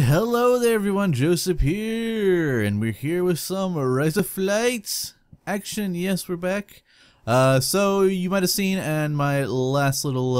hello there everyone, Joseph here, and we're here with some Rise of Flight action. Yes, we're back. Uh, so you might have seen in my last little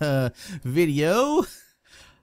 uh, video,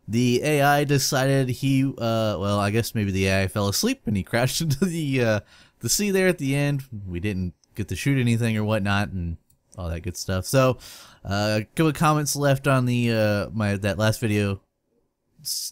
the AI decided he, uh, well, I guess maybe the AI fell asleep and he crashed into the uh, the sea there at the end. We didn't get to shoot anything or whatnot, and all that good stuff. So, uh, a couple of comments left on the uh, my that last video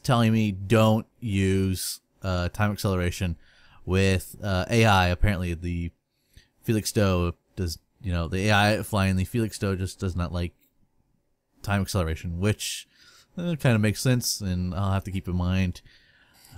telling me don't use uh, time acceleration with uh, AI. Apparently, the Felixstowe does, you know, the AI flying the Felixstowe just does not like time acceleration, which uh, kind of makes sense, and I'll have to keep in mind.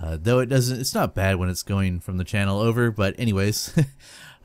Uh, though it doesn't, it's not bad when it's going from the channel over, but anyways.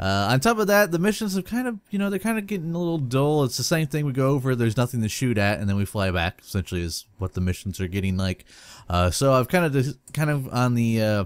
Uh, on top of that, the missions have kind of, you know, they're kind of getting a little dull. It's the same thing we go over. There's nothing to shoot at, and then we fly back. Essentially, is what the missions are getting like. Uh, so I've kind of kind of on the uh,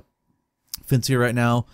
fence here right now.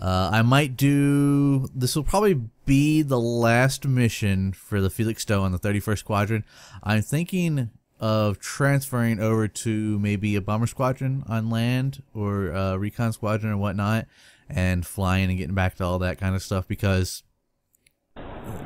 Uh, I might do. This will probably be the last mission for the Felixstowe on the 31st Squadron. I'm thinking of transferring over to maybe a bomber squadron on land or a recon squadron or whatnot and flying and getting back to all that kind of stuff because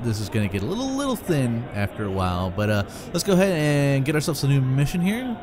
this is going to get a little little thin after a while. But uh, let's go ahead and get ourselves a new mission here.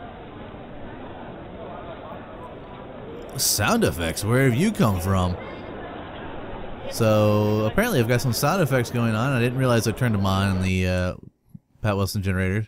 Sound effects, where have you come from? So apparently I've got some sound effects going on. I didn't realize I turned them on in the uh, Pat Wilson generator.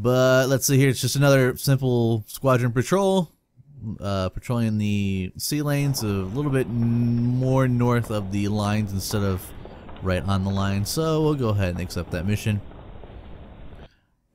But let's see here. It's just another simple squadron patrol uh, patrolling the sea lanes a little bit more north of the lines instead of right on the line. So we'll go ahead and accept that mission.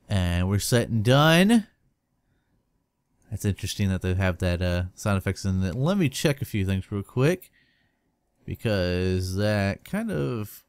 And we're set and done. That's interesting that they have that uh, sound effects in it. Let me check a few things real quick. Because that kind of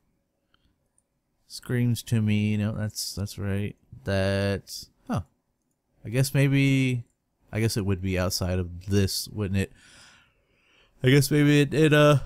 screams to me, no, that's that's right. That, huh. I guess maybe I guess it would be outside of this, wouldn't it? I guess maybe it, it uh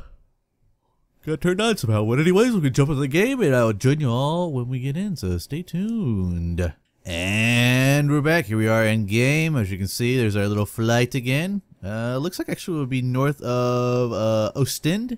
got turned on somehow. But anyways, we can jump into the game and I'll join you all when we get in, so stay tuned. And we're back. Here we are in game. As you can see, there's our little flight again. Uh, looks like actually would be north of uh, Ostend.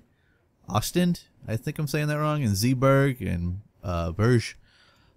Ostend, I think I'm saying that wrong, and Zeeburg and uh, Berge.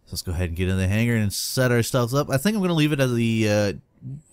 So let's go ahead and get in the hangar and set ourselves up. I think I'm going to leave it as the uh,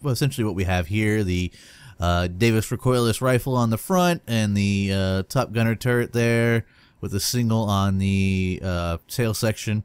well, essentially what we have here the uh, Davis recoilless rifle on the front and the uh, top gunner turret there with a single on the uh, tail section.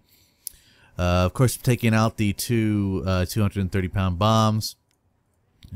Uh, of course, taking out the two uh, 230 pound bombs.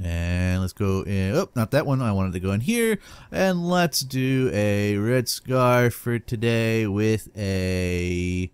And let's go in. Oh, not that one. I wanted to go in here. And let's do a red scar for today with a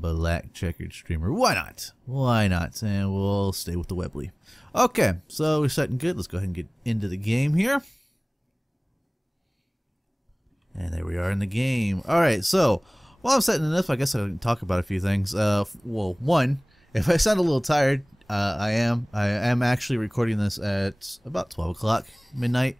black checkered streamer. Why not? Why not? And we'll stay with the Webley. Okay, so we're setting good. Let's go ahead and get into the game here. And there we are in the game. Alright, so while I'm setting this, I guess I can talk about a few things. Uh, well, one, if I sound a little tired, uh, I am. I am actually recording this at about 12 o'clock midnight,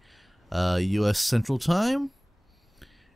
uh, U.S. Central Time.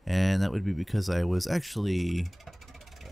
And that would be because I was actually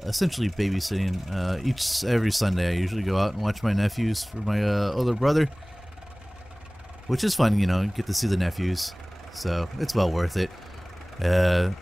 essentially babysitting uh, each every Sunday. I usually go out and watch my nephews for my uh, older brother, which is fun, you know, get to see the nephews. So it's well worth it. Uh,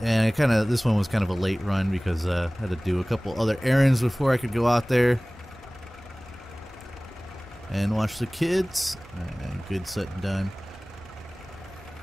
and I kind of this one was kind of a late run because uh, I had to do a couple other errands before I could go out there and watch the kids. Good set and done.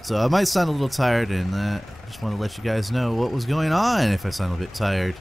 So I might sound a little tired, and uh, just want to let you guys know what was going on if I sound a bit tired.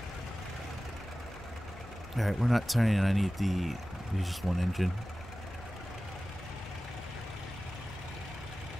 Alright, we're not turning. I need the... Need just one engine.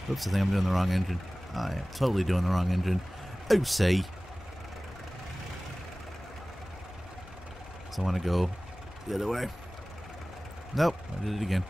Oops, I think I'm doing the wrong engine. I am totally doing the wrong engine. Oh, say. So I want to go the other way. Nope, I did it again.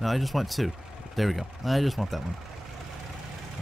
No, I just want two. There we go. I just want that one.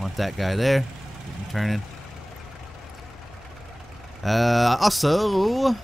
Want that guy there. turning. Uh, also,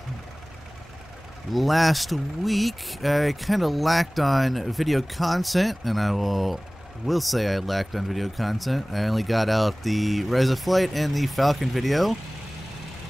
last week I kind of lacked on video content, and I will will say I lacked on video content. I only got out the Rise of Flight and the Falcon video,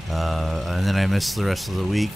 uh, and then I missed the rest of the week,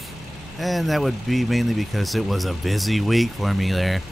and that would be mainly because it was a busy week for me there.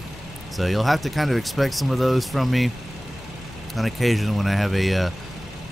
So you'll have to kind of expect some of those from me on occasion when I have a uh,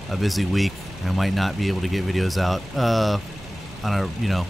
a busy week. I might not be able to get videos out uh, on a you know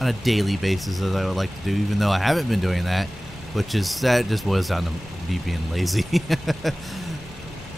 on a daily basis as I would like to do, even though I haven't been doing that, which is that just boils down to me being lazy.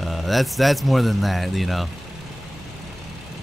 uh, that's that's more than that, you know.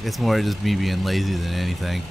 It's more just me being lazy than anything.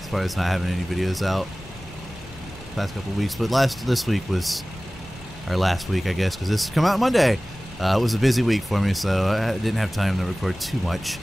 As far as not having any videos out past couple weeks, but last this week was our last week, I guess, because this come out Monday. Uh, it was a busy week for me, so I didn't have time to record too much.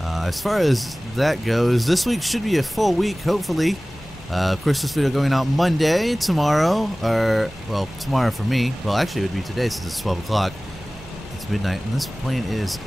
Uh, as far as that goes, this week should be a full week, hopefully. Uh, video going out Monday, tomorrow, or, well, tomorrow for me. Well, actually, it would be today since it's 12 o'clock. It's midnight, and this plane is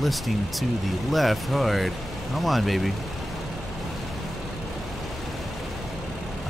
listing to the left hard. Come on, baby.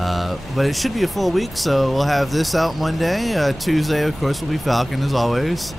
Uh, but it should be a full week, so we'll have this out Monday. Uh, Tuesday, of course, will be Falcon as always.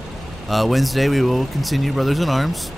Uh, Wednesday, we will continue Brothers in Arms.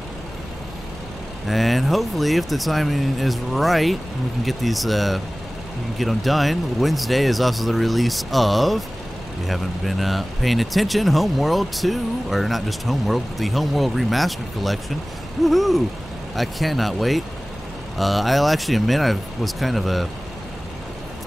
And hopefully, if the timing is right, we can get these, uh, we can get them done. Wednesday is also the release of, if you haven't been uh, paying attention, Homeworld 2, or not just Homeworld, but the Homeworld Remastered Collection. Woohoo! I cannot wait. I'll actually admit I was kind of a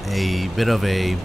a bit of a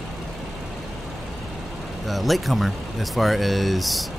uh, latecomer as far as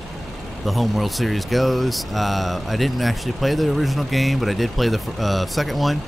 the Homeworld series goes. Uh, I didn't actually play the original game, but I did play the uh, second one.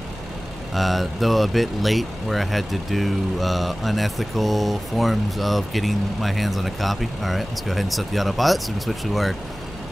Uh, though a bit late, where I had to do uh, unethical forms of getting my hands on a copy. All right, let's go ahead and set the autopilot so we can switch to our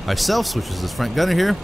our self, which is this front gunner here.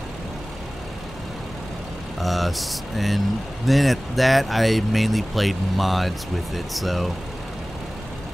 Uh, and then at that, I mainly played mods with it, so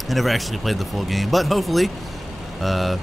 I never actually played the full game. But hopefully, uh,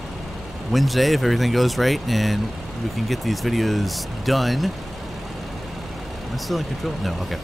Wednesday, if everything goes right, and we can get these videos done. Am I still in control? No, okay.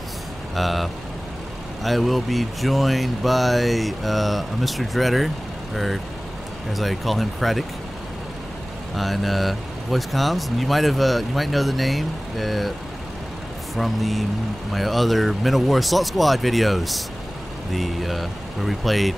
Uh, I will be joined by uh, a Mr. Dreader, or as I call him, Craddock, on uh, voice comms, and you might have uh, you might know the name uh, from the my other War Assault Squad videos, the uh, where we played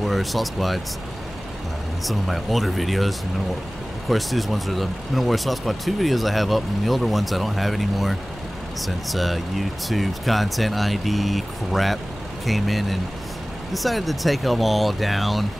War Assault Squads. Uh, some of my older videos, War, of course, these ones are the War Assault Squad 2 videos I have up, and the older ones I don't have anymore since uh, YouTube's content ID crap came in and decided to take them all down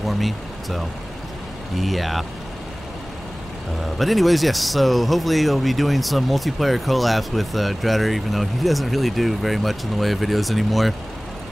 for me. So, yeah. Uh, but anyways, yes, so hopefully we'll be doing some multiplayer collabs with uh, even though he doesn't really do very much in the way of videos anymore,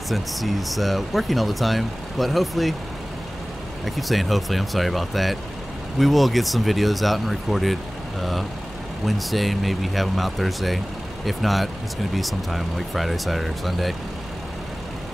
since he's uh, working all the time. But hopefully, I keep saying hopefully, I'm sorry about that. We will get some videos out and recorded uh, Wednesday, maybe have them out Thursday. If not, it's going to be sometime like Friday, Saturday, or Sunday.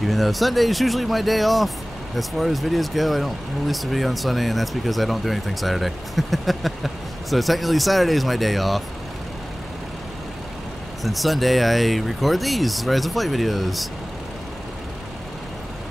Even though Sunday is usually my day off, as far as videos go, I don't release a video on Sunday, and that's because I don't do anything Saturday. so technically, Saturday is my day off. Since Sunday, I record these Rise of Flight videos.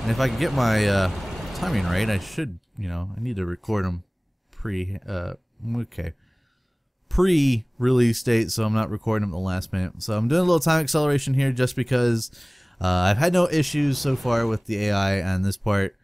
And if I can get my uh, timing right, I should, you know, I need to record them pre, uh, okay, pre-release date, so I'm not recording them at the last minute. So I'm doing a little time acceleration here just because uh, I've had no issues so far with the AI on this part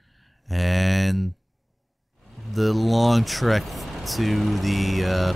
and the long trek to the uh,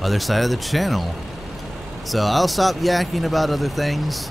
other side of the channel. So I'll stop yakking about other things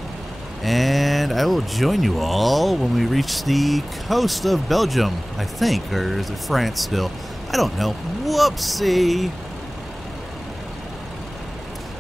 and I will join you all when we reach the coast of Belgium, I think, or is it France still? I don't know. Whoopsie!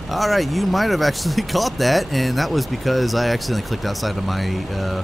Alright, you might have actually caught that, and that was because I accidentally clicked outside of my uh,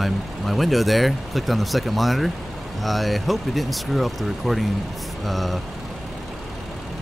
my, my window there, clicked on the second monitor. I hope it didn't screw up the recording uh,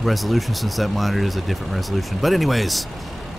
resolution since that monitor is a different resolution. But anyways,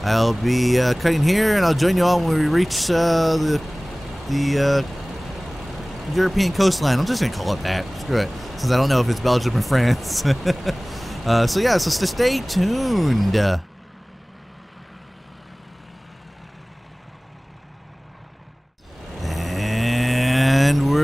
I'll be uh, cutting here and I'll join you all when we reach uh, the, the uh, European coastline. I'm just going to call it that. Screw it. Since I don't know if it's Belgium or France. Uh, so yeah, so stay tuned.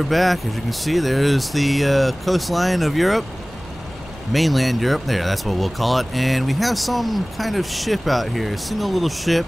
Back. As you can see, there's the uh, coastline of Europe. Mainland Europe. There, that's what we'll call it. And we have some kind of ship out here. A single little ship.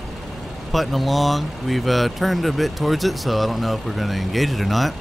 putting along. We've uh, turned a bit towards it, so I don't know if we're going to engage it or not.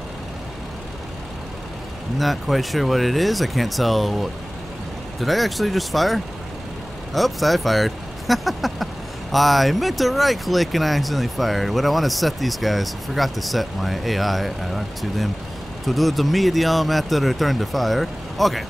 Not quite sure what it is. I can't tell. Did I actually just fire? Oops, I fired. I meant to right click and I accidentally fired. What I want to set these guys, I forgot to set my AI uh, to them to do the medium after return to fire. Okay.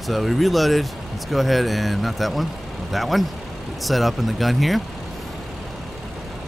So we reloaded. Let's go ahead and, not that one, that one. Get set up in the gun here.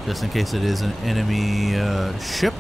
Just in case it is an enemy uh, ship.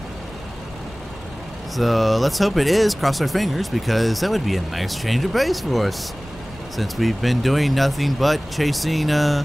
So let's hope it is, cross our fingers, because that would be a nice change of pace for us. Since we've been doing nothing but chasing uh,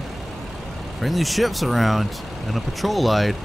friendly ships around and a patrol light.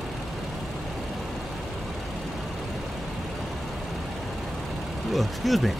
Oh, excuse me.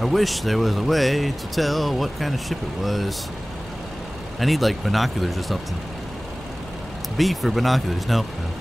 I wish there was a way to tell what kind of ship it was. I need like binoculars or something. B for binoculars. No, no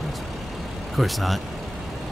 of course not.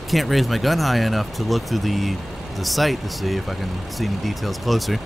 Can't raise my gun high enough to look through the the sight to see if I can see any details closer.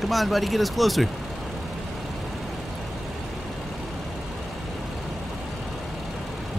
Come on, buddy, get us closer.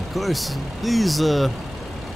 Of course, these uh,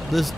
this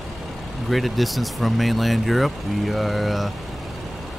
greater distance from mainland Europe, we are. Uh,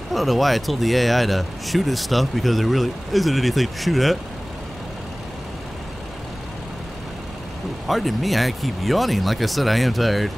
I don't know why I told the AI to shoot at stuff because there really isn't anything to shoot at. Pardon me, I keep yawning. Like I said, I am tired.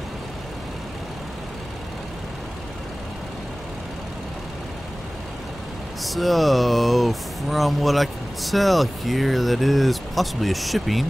So, from what I can tell here, that is possibly a shipping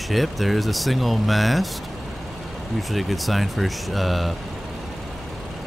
ship. There is a single mast. Usually a good sign for, uh,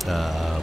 uh,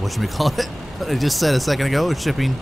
what should we call it? I just said a second ago, shipping,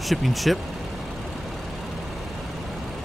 shipping ship.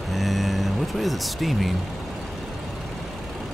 And which way is it steaming?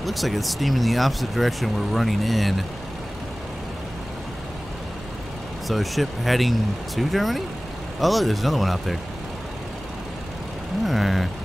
Looks like it's steaming the opposite direction we're running in. So a ship heading to Germany? Oh look, there's another one out there. Hmm.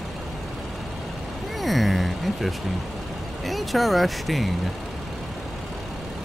Interesting. Interesting.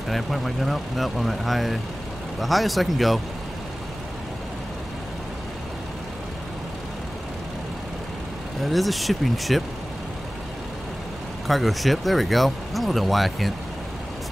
Can I point my gun up? Nope, I'm at high the highest I can go. That is a shipping ship. Cargo ship, there we go. I don't know why I can't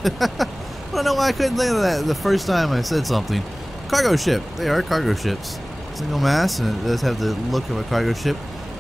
I don't know why I couldn't think of that the first time I said something. Cargo ship. They are cargo ships. Single mast, and it does have the look of a cargo ship.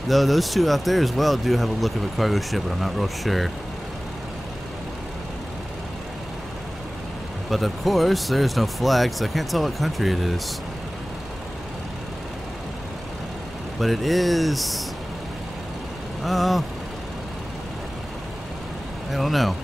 Though those two out there as well do have a look of a cargo ship, but I'm not real sure. But of course, there's no flag, so I can't tell what country it is. But it is... Oh... I don't know.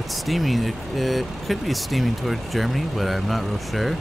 It's steaming. It, it could be steaming towards Germany, but I'm not real sure.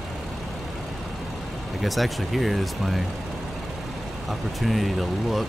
I guess actually here is my opportunity to look.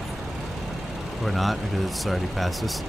Or not, because it's already past us.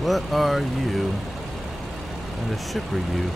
What are you? What kind of ship are you?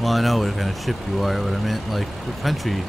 Well, I know what kind of ship you are, but I meant, like, what country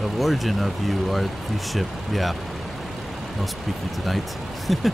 of origin of you are the ship? Yeah. No speaking tonight.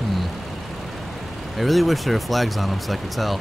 Hmm. I really wish there were flags on them so I could tell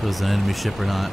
if it was an enemy ship or not.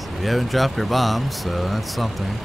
So we haven't dropped our bombs, so that's something.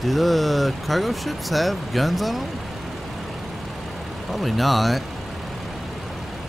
Do the cargo ships have guns on them? Probably not.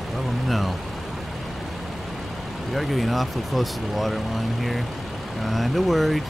I don't know. We are getting awfully close to the water line here. Kinda worried.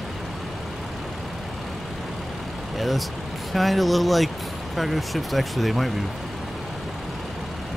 Yeah, those kinda look like cargo ships. Actually, they might be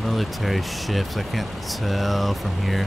military ships. I can't tell from here.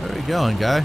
Where are we going, guy?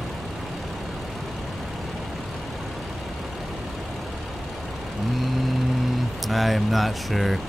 Mm, I am not sure.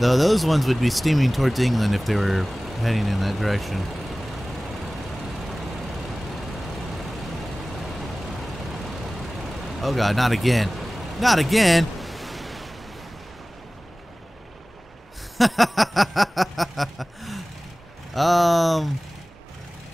Though those ones would be steaming towards England if they were heading in that direction. Oh god, not again. Not again! um...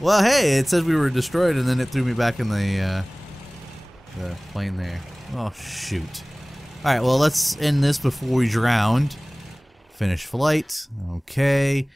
Well, hey, it says we were destroyed and then it threw me back in the, uh, the plane there. Oh, shoot. Alright, well, let's end this before we drowned. Finish flight. Okay.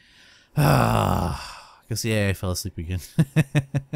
Ah, I guess, yeah, I fell asleep again.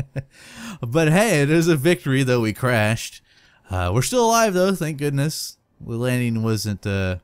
but hey, it is a victory, though we crashed. Uh, we're still alive, though, thank goodness. The landing wasn't, uh,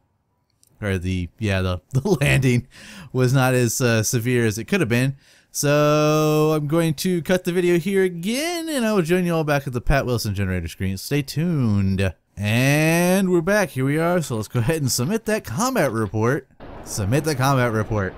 or the, yeah, the, the landing was not as uh, severe as it could have been. So I'm going to cut the video here again, and I will join you all back at the Pat Wilson generator screen. Stay tuned. And we're back. Here we are. So let's go ahead and submit that combat report. Submit the combat report.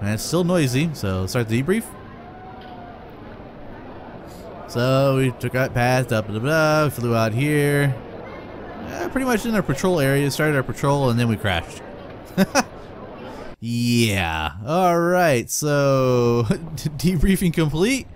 And it's still noisy, so start the debrief. So we took out path, blah, blah, blah, flew out here. Uh, pretty much in our patrol area, started our patrol, and then we crashed. yeah. Alright, so debriefing complete.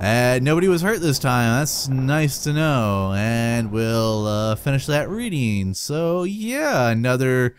Uh, nobody was hurt this time. That's nice to know. And we'll uh, finish that reading. So, yeah, another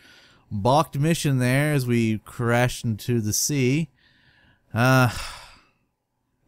balked mission there as we crashed into the sea. Uh,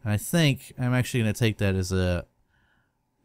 I think I'm actually going to take that as a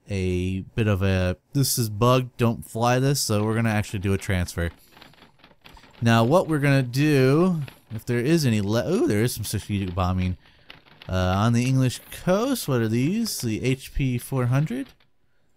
a bit of a this is bugged, don't fly this, so we're going to actually do a transfer. Now, what we're going to do, if there is any, oh, there is some strategic bombing. Uh, on the English coast, what are these? The HP 400?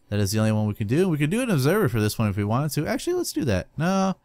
That is the only one we can do. We could do an observer for this one if we wanted to. Actually, let's do that. No.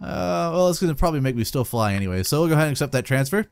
Uh, well, it's going to probably make me still fly anyway. So we'll go ahead and accept that transfer.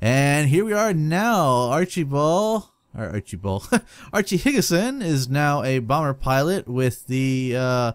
And here we are now. Archie Ball, or Archie Ball, Archie Higganson is now a bomber pilot with the, uh,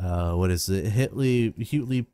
uh, what is it? Hitley, Hutley,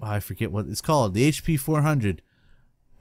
I forget what it's called. The HP 400.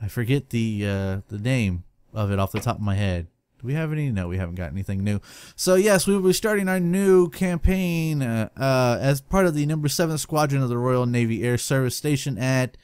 I forget the, uh, the name of it off the top of my head. Do we have any? No, we haven't got anything new. So yes, we will be starting our new campaign uh, uh, as part of the number seven squadron of the Royal Navy Air Service Station at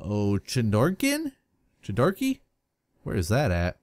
oh Chindorki. Where is that at?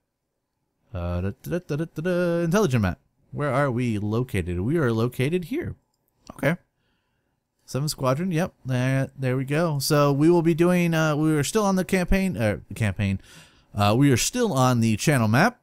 Uh, da, da, da, da, da, da, intelligent map. Where are we located? We are located here. Okay. Seven Squadron. Yep. There, there we go. So we will be doing. Uh, we are still on the campaign. Uh, campaign. Uh, we are still on the channel map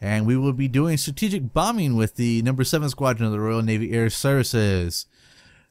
and we will be doing strategic bombing with the number 7 squadron of the Royal Navy Air Services.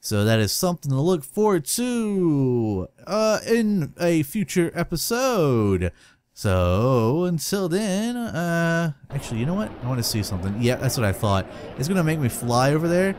So that is something to look forward to in a future episode. So until then, uh, actually, you know what? I want to see something. Yeah, that's what I thought. It's gonna make me fly over there.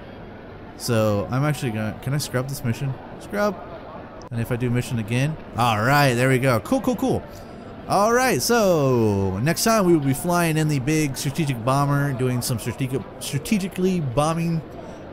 So I'm actually gonna. Can I scrub this mission? Scrub. And if I do mission again, all right, there we go. Cool, cool, cool. All right, so next time we will be flying in the big strategic bomber, doing some strategic, strategically bombing.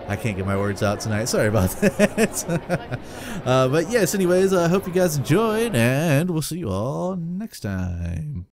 I can't get my words out tonight. Sorry about that. uh, but yes, anyways, I hope you guys enjoyed, and we'll see you all next time.